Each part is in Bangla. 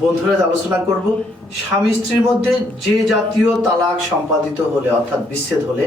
বন্ধুরা আলোচনা করব স্বামী স্ত্রীর মধ্যে যে জাতীয় তালাক সম্পাদিত হলে, অর্থাৎ বিচ্ছেদ হলে,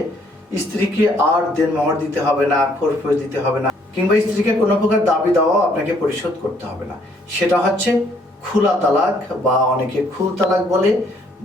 স্ত্রীকে আর দেনমোহর দিতে হবে না খোরফোজ দিতে হবে না, কিংবা স্ত্রীকে কোনো প্রকার দাবি দেওয়া আপনাকে পরিশোধ করতে হবে না। সেটা হচ্ছে খোলা তালাক বা অনেকে খুল তালাক বলে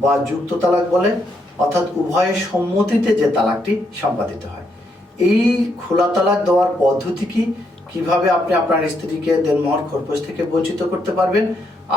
বা যুক্ত তালাক বলে, অর্থাৎ উভয়ের সম্মতিতে যে তালাকটি সম্পাদিত হয়। এই খোলা তালাক দেওয়ার পদ্ধতি কি? কীভাবে আপনি আপনার স্ত্রীকে দেনমোহর খরপোশ থেকে বঞ্চিত করতে পারবেন?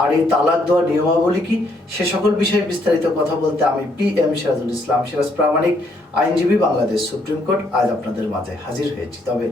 আর এই তালাক দেওয়ার নিয়মাবলী কি? সে সকল বিষয়ে বিস্তারিত কথা বলতে আমি পি এম সিরাজুল ইসলাম সিরাজ প্রামাণিক, আইনজীবী বাংলাদেশ সুপ্রিম কোর্ট আজ আপনাদের মাঝে হাজির হয়েছি। তবে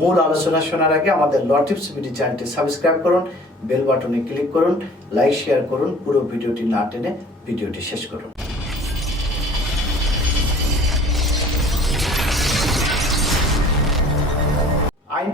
মূল আলোচনা শোনার আগে আমাদের লটিপস মিডি চ্যানেলটি সাবস্ক্রাইব করুন, বেল বাটনে ক্লিক করুন, লাইক, শেয়ার করুন, পুরো ভিডিওটি না টেনে ভিডিওটি শেষ করুন।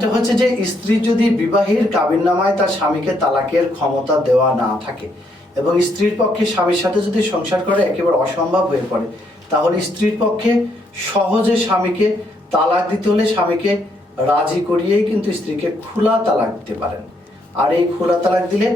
আইনটা হচ্ছে যে স্ত্রী যদি বিবাহের কাবিননামায় তার স্বামীকে তালাকের ক্ষমতা দেওয়া না থাকে এবং স্ত্রীর পক্ষে স্বামীর সাথে যদি সংসার করে একেবারে অসম্ভব হয়ে পড়ে, তাহলে স্ত্রীর পক্ষে সহজে স্বামীকে তালাক দিতে হলে স্বামীকে রাজি করিয়েই কিন্তু স্ত্রীকে খোলা তালাক দিতে পারেন। আর এই খোলা তালাক দিলে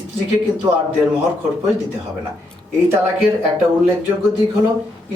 স্ত্রীকে কিন্তু আর দেড় মহর খরপোশ দিতে হবে না। এই তালাকের একটা উল্লেখযোগ্য দিক হলো,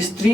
স্ত্রী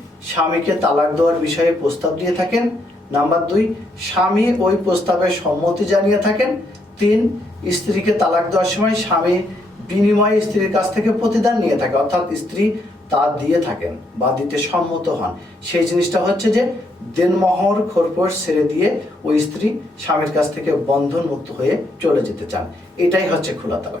স্বামীকে তালাক দেওয়ার বিষয়ে প্রস্তাব দিয়ে থাকেন নাম্বার দুই, স্বামী ওই প্রস্তাবে সম্মতি জানিয়ে থাকেন। তিন, স্ত্রীকে তালাক দেওয়ার সময় স্বামী বিনিময়ে স্ত্রীর কাছ থেকে প্রতিদান নিয়ে থাকে, অর্থাৎ স্ত্রী তা দিয়ে থাকেন বা দিতে সম্মত হন। সেই জিনিসটা হচ্ছে যে, দেনমোহর খোরপোশ ছেড়ে দিয়ে ওই স্ত্রী স্বামীর কাছ থেকে বন্ধন মুক্ত হয়ে চলে যেতে চান। এটাই হচ্ছে খোলা তালাক।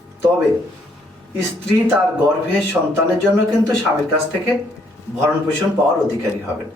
তবে, স্ত্রী তার গর্ভের সন্তানের জন্য কিন্তু স্বামীর কাছ থেকে ভরণ পোষণ পাওয়ার অধিকারী হবেন।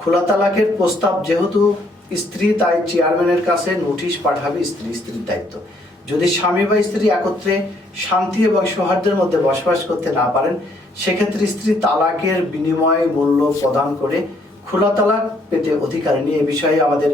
খোলা তালাকের প্রস্তাব যেহেতু স্ত্রী, তাই চেয়ারম্যানের কাছে নোটিশ পাঠাবে স্ত্রী, স্ত্রীর দায়িত্ব। যদি স্বামী বা স্ত্রী একত্রে শান্তি এবং সৌহার্দ্যের মধ্যে বসবাস করতে না পারেন, সেক্ষেত্রে স্ত্রী তালাকের বিনিময়ে মূল্য প্রদান করে খোলা তালাক পেতে অধিকার নিয়ে এ বিষয়ে আমাদের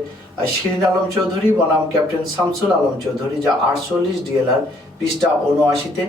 শিরিন আলম চৌধুরী, বনাম ক্যাপ্টেন শামসুল আলম চৌধুরী যা আটচল্লিশ ডিএলআর পৃষ্ঠা উনআশিতে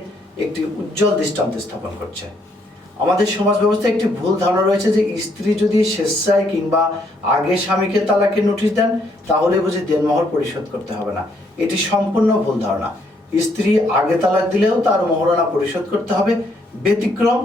একটি উজ্জ্বল দৃষ্টান্ত স্থাপন করছে আমাদের সমাজ ব্যবস্থায় একটি ভুল ধারণা রয়েছে যে স্ত্রী যদি স্বেচ্ছায় কিংবা আগে স্বামীকে তালাকের নোটিশ দেন, তাহলে বুঝি দেনমোহর পরিশোধ করতে হবে না। এটি সম্পূর্ণ ভুল ধারণা। স্ত্রী আগে তালাক দিলেও তার মহরণা পরিশোধ করতে হবে। ব্যতিক্রম,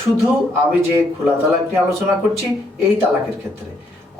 শুধু আমি যে খোলা তালাক নিয়ে আলোচনা করছি, এই তালাকের ক্ষেত্রে।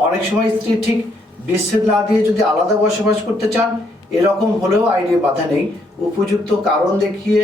অনেক সময় স্ত্রী ঠিক বিচ্ছেদ না দিয়ে যদি আলাদা বসবাস করতে চান এরকম হলেও আইনে বাধা নেই। উপযুক্ত কারণ দেখিয়ে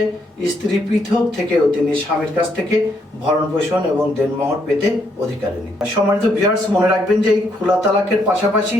স্ত্রী পৃথক থেকেও তিনি স্বামীর কাছ থেকে ভরণ পোষণ এবং দেনমোহর পেতে অধিকারিণী সম্মানিত ভিউয়ার্স মনে রাখবেন যে এই খোলা তালাকের পাশাপাশি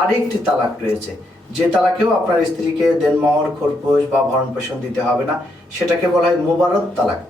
আরেকটি তালাক রয়েছে। যে তালাকেও আপনার স্ত্রীকে দেনমোহর, খোরপোশ বা ভরণ পোষণ দিতে হবে না, সেটাকে বলা হয় মোবারক তালাক।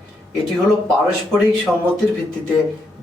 এটি হলো পারস্পরিক সম্মতির ভিত্তিতে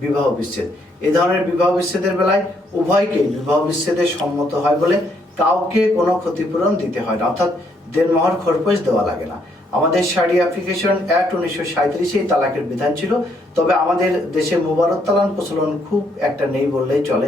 বিবাহ বিচ্ছেদ। এ ধরনের বিবাহ বিচ্ছেদের বেলায় উভয়কেই বিবাহ বিচ্ছেদে সম্মত হয় বলে কাউকে কোনো ক্ষতিপূরণ দিতে হয় না। অর্থাৎ দেনমোহর খরপোশ দেওয়া লাগে না। আমাদের শাড়ি অ্যাপ্লিকেশন অ্যাক্ট উনিশশো সাঁত্রিশে তালাকের বিধান ছিল। তবে আমাদের দেশে মোবারক তালান প্রচলন খুব একটা নেই বললেই চলে।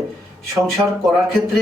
সংসার করার ক্ষেত্রে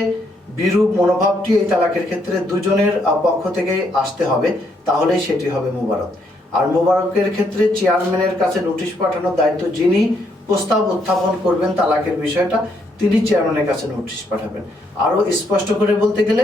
বিরূপ মনোভাবটি এই তালাকের ক্ষেত্রে দুজনের পক্ষ থেকে আসতে হবে। তাহলেই সেটি হবে মোবারক। আর মোবারকের ক্ষেত্রে চেয়ারম্যানের কাছে নোটিশ পাঠানোর দায়িত্ব যিনি প্রস্তাব উত্থাপন করবেন তালাকের বিষয়টা তিনি চেয়ারম্যানের কাছে নোটিশ পাঠাবেন। আরও স্পষ্ট করে বলতে গেলে,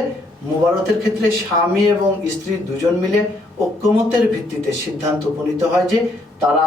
মোবারকের ক্ষেত্রে স্বামী এবং স্ত্রী দুজন মিলে ঐক্যমতের ভিত্তিতে সিদ্ধান্ত উপনীত হয় যে তারা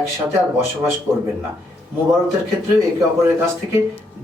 একসাথে আর বসবাস করবেন না। মোবারকের ক্ষেত্রেও একে অপরের কাছ থেকে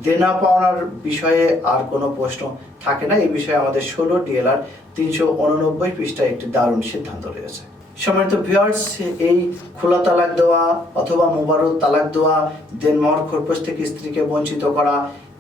দেনা পাওনার বিষয়ে আর কোনো প্রশ্ন থাকে না। এই বিষয়ে আমাদের ষোলো ডিএলআর তিনশো উননব্বই পৃষ্ঠায় একটি দারুণ সিদ্ধান্ত রয়েছে। সম্মানিত ভিউয়ার্স এই খোলা তালাক দেওয়া অথবা মোবারক তালাক দেওয়া, দেন মর খরপোশ থেকে স্ত্রীকে বঞ্চিত করা,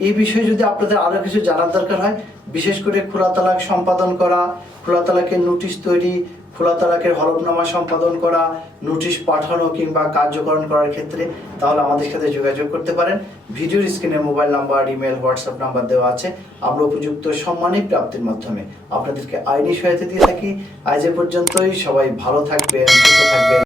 এই বিষয়ে যদি আপনাদের আরও কিছু জানার দরকার হয়, বিশেষ করে খোলা তালাক সম্পাদন করা, খোলা তালাকের নোটিশ তৈরি খোলা তালাকের হলফনামা সম্পাদন করা, নোটিশ পাঠানো কিংবা কার্যকরণ করার ক্ষেত্রে তাহলে আমাদের সাথে যোগাযোগ করতে পারেন। ভিডিওর স্ক্রিনে mobile number, email, WhatsApp number দেওয়া আছে। আমরা উপযুক্ত সম্মানই প্রাপ্তির মাধ্যমে আপনাদেরকে আইনি সহায়তা দিয়ে থাকি। আজ এ পর্যন্তই। সবাই ভালো থাকবেন, সুস্থ থাকবেন।